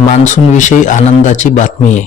मान्सूनविषयी आनंदाची बातमी आहे.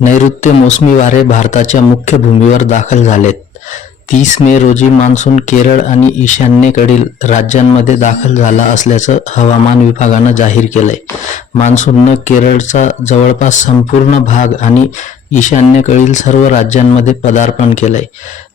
नैऋत्य मोसमी वारे भारताच्या मुख्य भूमीवर दाखल झालेत. तीस मे रोजी मान्सून केरळ आणि ईशान्येकडील राज्यांमध्ये दाखल झाला असल्याचं हवामान विभागानं जाहीर केलंय. मान्सूननं केरळचा जवळपास संपूर्ण भाग आणि ईशान्येकडील सर्व राज्यांमध्ये पदार्पण केलंय.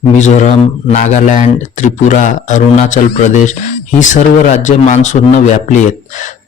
मिझोरम नागालँड त्रिपुरा अरुणाचल प्रदेश ही सर्व राज्य मान्सूननं व्यापली आहेत.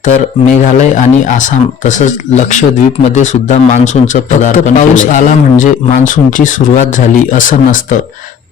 तर मेघालय आणि आसाम तसंच लक्षद्वीपमध्ये सुद्धा मान्सूनचं पदार्पण पाऊस आला म्हणजे मान्सूनची सुरुवात झाली असं नसतं.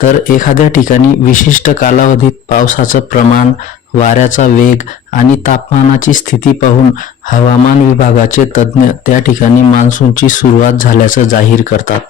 तर एखाद्या ठिकाणी विशिष्ट कालावधीत पावसाचं प्रमाण वाऱ्याचा वेग आणि तापमानाची स्थिती पाहून हवामान विभागाचे तज्ज्ञ त्या ठिकाणी मान्सूनची सुरुवात झाल्याचं जाहीर करतात.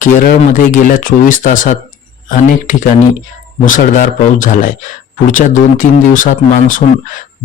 केरळमध्ये गेल्या चोवीस तासात अनेक ठिकाणी मुसळधार पाऊस झालाय. पुढच्या दोन तीन दिवसात मान्सून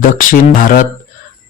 दक्षिण भारत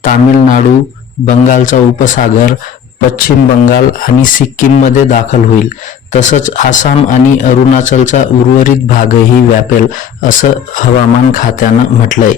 तामिळनाडू बंगालचा उपसागर पश्चिम बंगाल आणि सिक्कीममध्ये दाखल होईल. तसंच आसाम आणि अरुणाचलचा उर्वरित भागही व्यापेल असं हवामान खात्यानं म्हटलंय.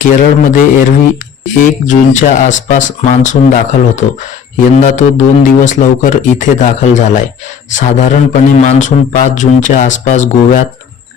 केरळमध्ये एरवी एक जूनच्या आसपास मान्सून दाखल होतो. यंदा तो दोन दिवस लवकर इथे दाखल झालाय. साधारणपणे मान्सून पाच जूनच्या आसपास गोव्यात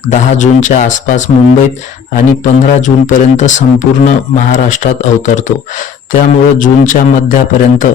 दहा जूनच्या आसपास मुंबईत आणि पंधरा जूनपर्यंत संपूर्ण महाराष्ट्रात अवतरतो. त्यामुळं जूनच्या मध्यापर्यंत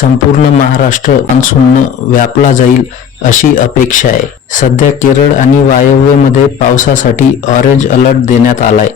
संपूर्ण महाराष्ट्र मान्सूननं व्यापला जाईल अशी अपेक्षा आहे. सध्या केरळ आणि वायव्यमध्ये पावसासाठी ऑरेंज अलर्ट देण्यात आलाय.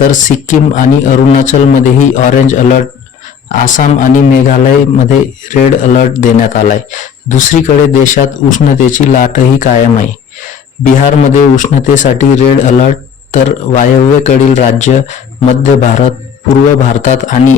तर सिक्कीम आणि अरुणाचलमध्येही ऑरेंज अलर्ट आसाम आणि मेघालयमध्ये रेड अलर्ट देण्यात आलाय. दुसरीकडे देशात उष्णतेची लाटही कायम आहे. बिहारमध्ये उष्णतेसाठी रेड अलर्ट तर वायव्येकडील राज्य मध्य भारत पूर्व भारतात आणि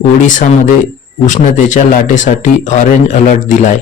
ओडिसामध्ये उष्णतेच्या लाटेसाठी ऑरेंज अलर्ट दिलाय.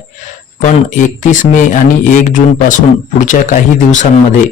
पण एकतीस मे आणि एक जूनपासून पुढच्या काही दिवसांमध्ये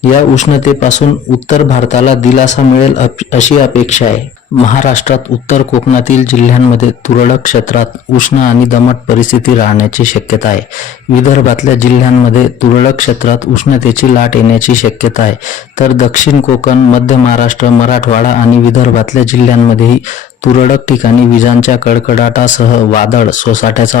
या उष्णतेपासून उत्तर भारताला दिलासा मिळेल अप- अशी अपेक्षा आहे. महाराष्ट्रात उत्तर कोकणातील जिल्ह्यांमध्ये तुरळक क्षेत्रात उष्ण आणि दमट परिस्थिती राहण्याची शक्यता आहे. विदर्भातल्या जिल्ह्यांमध्ये तुरळक क्षेत्रात उष्णतेची लाट येण्याची शक्यता आहे. तर दक्षिण कोकण मध्य महाराष्ट्र मराठवाडा आणि विदर्भातल्या जिल्ह्यांमध्येही तुरळक ठिकाणी विजांच्या कडकडाटासह वादळ सोसाट्याचा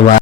वा